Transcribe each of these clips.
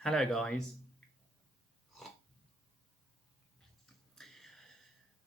Hello guys.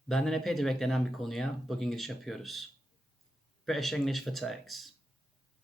Benden epeydir beklenen bir konuya bugün giriş yapıyoruz. British English for Turks.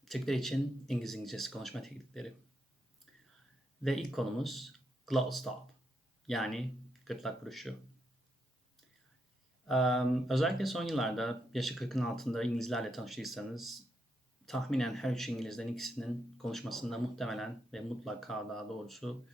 Türkler için İngiliz İngilizcesi konuşma teknikleri. Ve ilk konumuz glottal stop. Yani gırtlak vuruşu. Um, özellikle son yıllarda yaşı 40'ın altında İngilizlerle tanıştıysanız tahminen her üç İngilizden ikisinin konuşmasında muhtemelen ve mutlaka daha doğrusu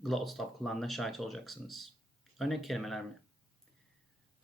glottal stop kullandığına şahit olacaksınız. Örnek kelimeler mi?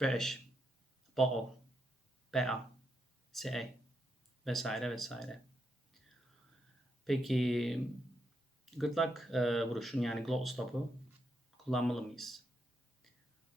British, bottle, better, city vesaire vesaire. Peki gırtlak e, vuruşun yani glottal stop'u kullanmalı mıyız?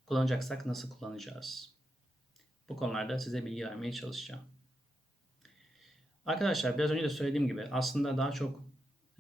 Kullanacaksak nasıl kullanacağız? Bu konularda size bilgi vermeye çalışacağım. Arkadaşlar biraz önce de söylediğim gibi aslında daha çok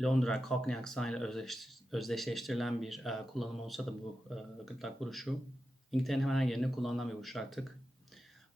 Londra Cockney aksanıyla özdeş, özdeşleştirilen bir e, kullanım olsa da bu e, gırtlak vuruşu İngiltere'nin hemen her yerinde kullanılan bir vuruş artık.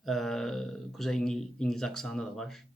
E, Kuzey İngil, İngiliz aksanında da var.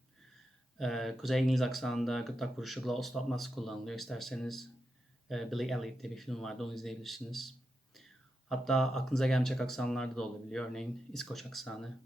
E, Kuzey İngiliz aksanında gırtlak vuruşu glottal stop nasıl kullanılıyor isterseniz e, Billy Elliot diye bir film vardı onu izleyebilirsiniz. Hatta aklınıza gelmeyecek aksanlarda da olabiliyor. Örneğin İskoç aksanı.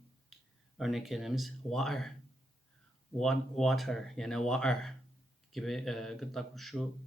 Örnek kelimemiz water water yani water gibi e, gırtlak vuruşu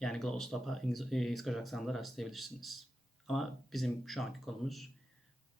yani glottal stop'a İskoç aksanında rastlayabilirsiniz. Ama bizim şu anki konumuz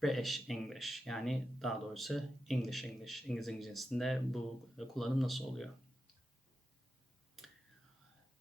British English yani daha doğrusu English English. İngiliz İngilizcesinde bu kullanım nasıl oluyor?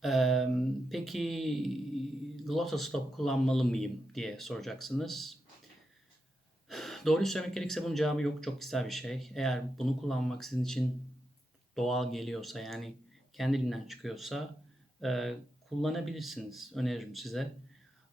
Ee, peki glottal stop kullanmalı mıyım diye soracaksınız. Doğruyu söylemek gerekirse bunun cevabı yok. Çok güzel bir şey. Eğer bunu kullanmak sizin için doğal geliyorsa yani kendiliğinden çıkıyorsa e, kullanabilirsiniz. Öneririm size.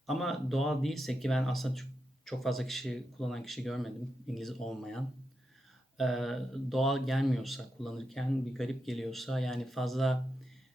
Ama doğal değilse ki ben aslında çok, çok fazla kişi kullanan kişi görmedim. İngiliz olmayan. E, doğal gelmiyorsa kullanırken bir garip geliyorsa yani fazla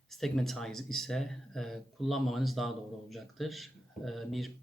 stigmatized ise e, kullanmamanız daha doğru olacaktır. E, bir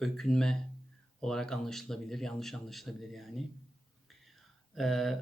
öykünme olarak anlaşılabilir, yanlış anlaşılabilir yani. E,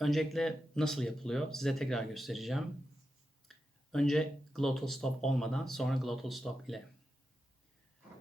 öncelikle nasıl yapılıyor? Size tekrar göstereceğim. Önce glottal stop olmadan sonra glottal stop ile.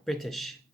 British,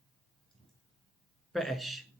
British,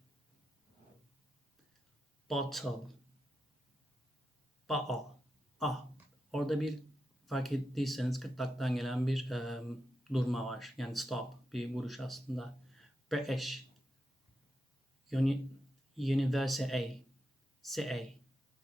bottle, bottle, ah. Orada bir fark ettiyseniz gırtlaktan gelen bir e, durma var. Yani stop bir vuruş aslında. British Uni, University City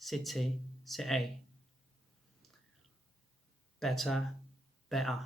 City City Better Better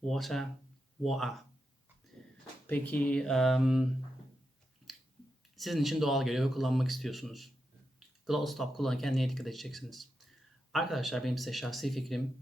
Water Water Peki um, sizin için doğal geliyor ve kullanmak istiyorsunuz. Glottal stop kullanırken neye dikkat edeceksiniz? Arkadaşlar benim size şahsi fikrim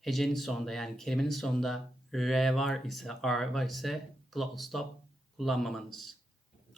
hecenin sonunda yani kelimenin sonunda R var ise, R var ise glottal stop kullanmamanız.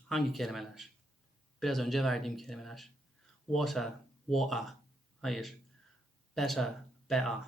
Hangi kelimeler? Biraz önce verdiğim kelimeler. Water, water. Hayır. Better, better.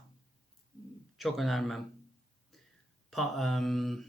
Çok önermem. Pa, um,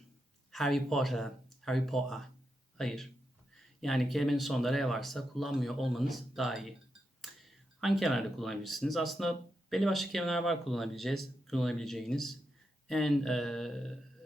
Harry Potter, Harry Potter. Hayır. Yani kelimenin sonunda R varsa kullanmıyor olmanız daha iyi. Hangi kelimelerde kullanabilirsiniz? Aslında belli başlı kelimeler var kullanabileceğiz, kullanabileceğiniz. En e,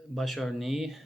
baş örneği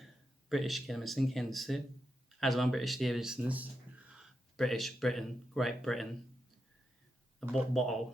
British kelimesinin kendisi. Her zaman British diyebilirsiniz. British, Britain, Great Britain. A bottle,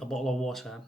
a bottle of water.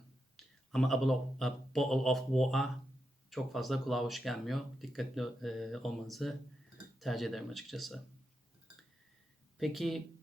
Ama a bottle, a bottle of water çok fazla kulağa hoş gelmiyor. Dikkatli e, olmanızı tercih ederim açıkçası. Peki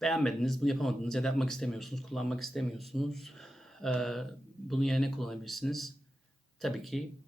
beğenmediniz, bunu yapamadınız ya da yapmak istemiyorsunuz, kullanmak istemiyorsunuz. Ee, bunun yerine kullanabilirsiniz. Tabii ki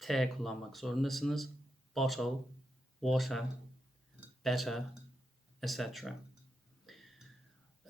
T kullanmak zorundasınız. Bottle, water, better, etc.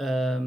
Ee,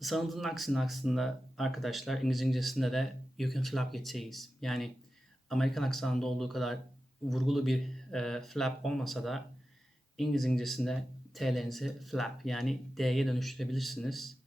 sanıldığının aksine aslında arkadaşlar İngilizcesinde de you can flap your T's. Yani Amerikan aksanında olduğu kadar vurgulu bir e, flap olmasa da İngiliz İngilizcesinde T'lerinizi flap yani D'ye dönüştürebilirsiniz.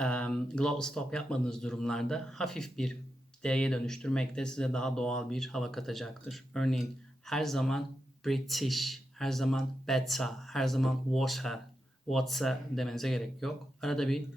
Um, global stop yapmadığınız durumlarda hafif bir D'ye dönüştürmek de size daha doğal bir hava katacaktır. Örneğin her zaman British, her zaman better, her zaman water, water demenize gerek yok. Arada bir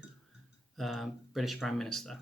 um, British Prime Minister,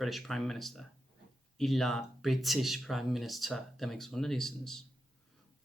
British Prime Minister illa British Prime Minister demek zorunda değilsiniz.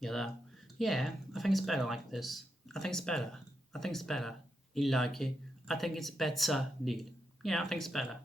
Ya da yeah, I think it's better like this. I think it's better. I think it's better. İlla ki I think it's better değil. Yeah, I think it's better.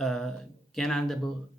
Ee, genelde bu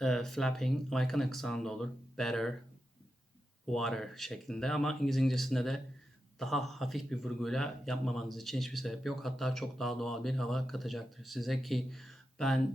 e, flapping Amerikan aksanında olur. Better, water şeklinde ama İngilizcesinde de daha hafif bir vurguyla yapmamanız için hiçbir sebep yok. Hatta çok daha doğal bir hava katacaktır size ki ben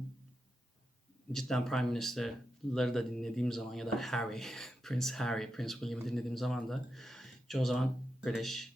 cidden Prime Minister'ları da dinlediğim zaman ya da Harry, Prince Harry, Prince William'ı dinlediğim zaman da çoğu zaman British,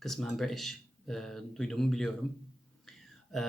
kısmen British e, duyduğumu biliyorum. E,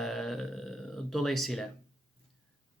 dolayısıyla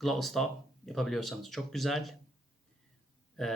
glottal stop yapabiliyorsanız çok güzel. E,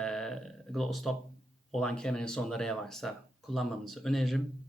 glottal stop olan kelimenin sonunda R varsa kullanmanızı öneririm.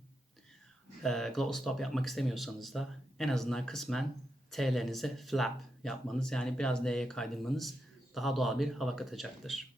E, glottal stop yapmak istemiyorsanız da en azından kısmen T'lerinizi flap yapmanız yani biraz D'ye kaydırmanız daha doğal bir hava katacaktır.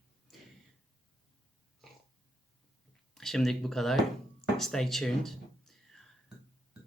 Şimdilik bu kadar. Stay tuned.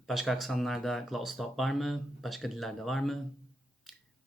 Başka aksanlarda glottal stop var mı? Başka dillerde var mı?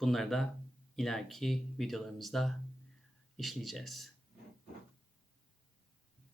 Bunları da ileriki videolarımızda işleyeceğiz.